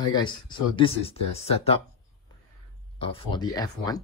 Hi guys, so this is the setup uh, for the F1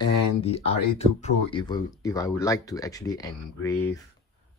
and the RA2 Pro if, I, if I would like to actually engrave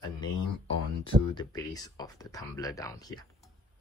a name onto the base of the tumbler down here,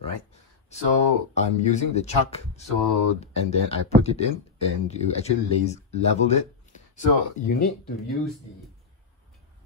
right? So I'm using the chuck, so and then I put it in and you actually level it. So you need to use the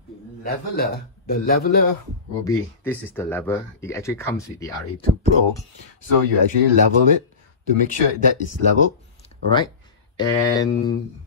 leveler, the leveler will be, this is the level, it actually comes with the RA2 Pro. So you actually level it to make sure that it's level, all right? And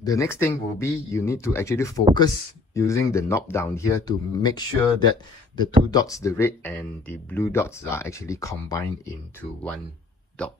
the next thing will be you need to actually focus using the knob down here to make sure that the two dots, the red and the blue dots are actually combined into one dot,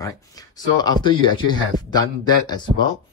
right? So after you actually have done that as well,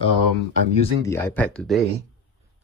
um, I'm using the iPad today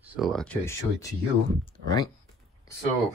so actually I show it to you, right? So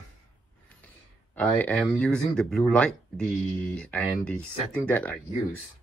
I am using the blue light, the and the setting that I use.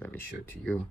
Let me show it to you.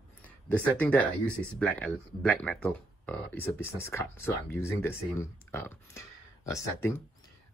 The setting that I use is black black metal. Uh, it's a business card, so I'm using the same uh, uh, setting.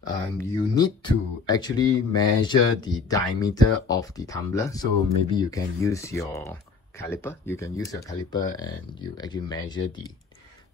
Um, you need to actually measure the diameter of the tumbler. So maybe you can use your caliper. You can use your caliper and you actually measure the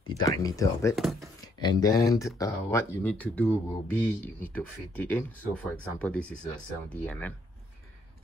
the diameter of it. And then uh, what you need to do will be you need to fit it in. So for example this is a 70 mm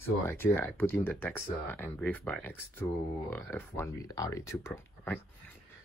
so actually I put in the text uh, engraved by xTool uh, F1 with RA2 Pro right?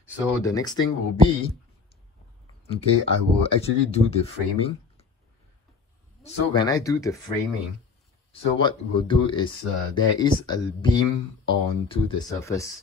So the next thing will be okay I will actually do the framing. So when I do the framing so what we'll do is uh, there is a beam onto the surface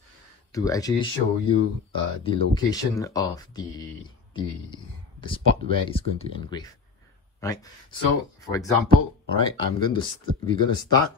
to actually show you uh, the location of the, the, the spot where it's going to engrave, right? So for example, all right, I'm going to, we're going to start,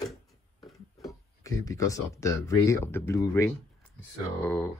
okay, because of the ray of the blue ray. So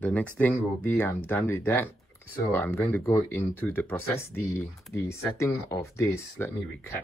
the next thing will be I'm done with that. So I'm going to go into the process, the, the setting of this. Let me recap.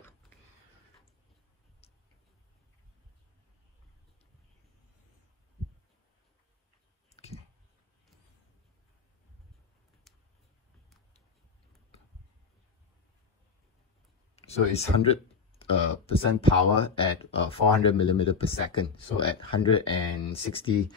So it's 100 uh, percent power at uh, 400 millimeter per second. So at 160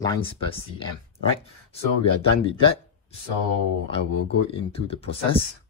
lines per cm, right? So we are done with that. So I will go into the process.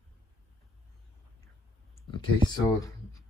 Okay, so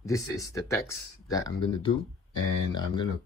this is the text that I'm going to do and I'm going to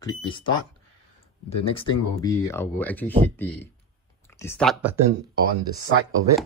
click the start. The next thing will be I will actually hit the, the start button on the side of it.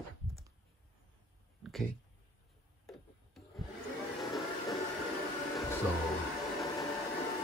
Okay,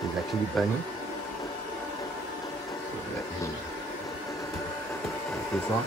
it's actually burning so let me this one